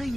tiny